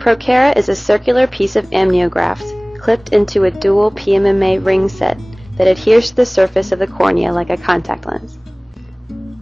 ProKera is a circular piece of amniograft clipped into a dual PMMA ring set that adheres to the surface of the cornea like a contact lens.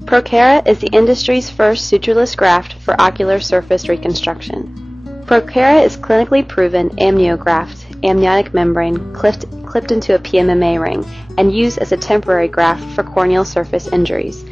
ProKera is the industry's first sutureless graft for ocular surface reconstruction. ProKera is clinically proven amniograft, amniotic membrane clipped, clipped into a PMMA ring and used as a temporary graft for corneal surface injuries.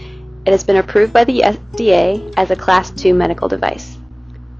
It has been approved by the FDA as a Class II medical device.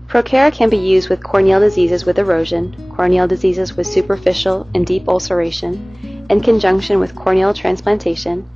ProKera can be used with corneal diseases with erosion, corneal diseases with superficial and deep ulceration, in conjunction with corneal transplantation,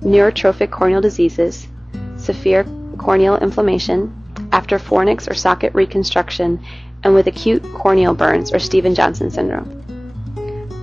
neurotrophic corneal diseases, severe corneal inflammation, after fornix or socket reconstruction, and with acute corneal burns or Stevens-Johnson syndrome.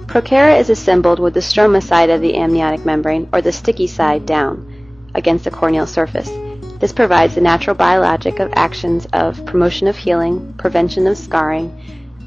ProKera is assembled with the stroma side of the amniotic membrane or the sticky side down against the corneal surface. This provides the natural biologic of actions of promotion of healing, prevention of scarring,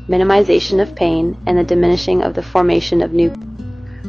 minimization of pain, and the diminishing of the formation of new.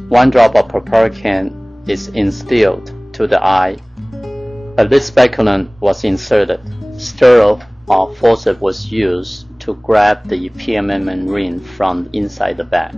One drop of proparacaine is instilled to the eye. A lid speculum was inserted. Sterile or forceps was used to grab the PMM ring from inside the bag.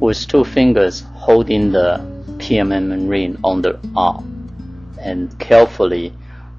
With two fingers holding the PMM ring on the arm and carefully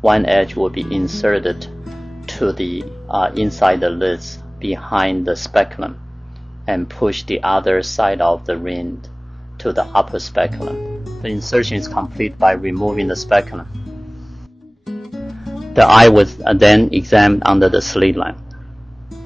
one edge will be inserted to the uh, inside the lids behind the speculum and push the other side of the ring to the upper speculum. The insertion is complete by removing the speculum. The eye was then examined under the slit lamp.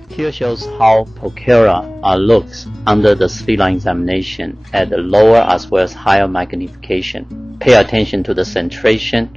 Here shows how ProKera uh, looks under the slit lamp examination at the lower as well as higher magnification. Pay attention to the centration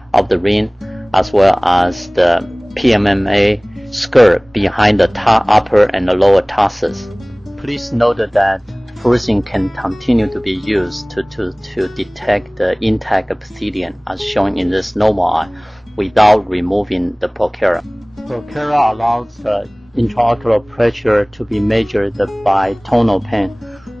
of the ring as well as the PMMA skirt behind the upper and the lower tarsus. Please note that fluorescein can continue to be used to, to, to detect the intact epithelium as shown in this normal eye without removing the ProKera. ProKera allows the intraocular pressure to be measured by Tono-Pen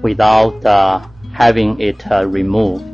without uh, having it uh, removed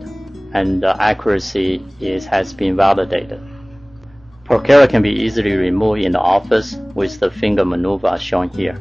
and the accuracy is, has been validated. ProKera can be easily removed in the office with the finger maneuver shown here.